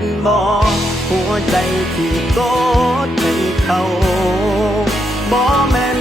นบอหัวใจที่โกดให้เขาบอแม่น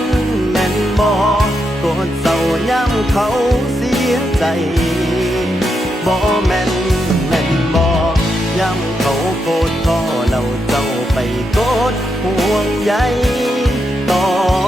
แม่นบอกดเศร้าย้ำเขาเสียใจบอแม่นแม่นบอกย้ำเขาโกดพ่อเราเจ้าไปโกดห่วงใยตอ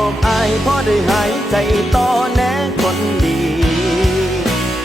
บอายพ่อได้หายใจต่อแน่คนดี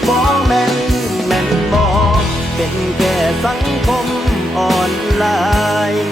บอแม่นแม่นบอเป็นแค่สังคม ออนไลน์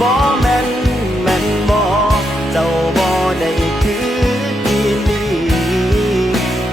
บอแม่นแม่นบอเจ้าบอได้คืออีหลี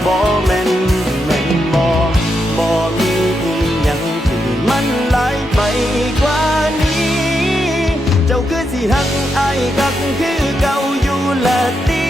บอแม่นแม่นบบอมีอีหยังที่มันหลายไปกว่านี้ เจ้าคือสิหักอายกับคือเก่าอยู่ละตี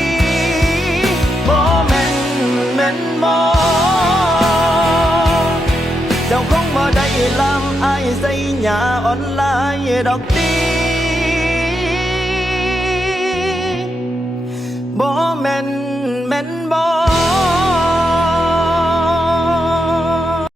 บอแม่นแม่นบ làm ai xây nhà online đọc đi bố men men bố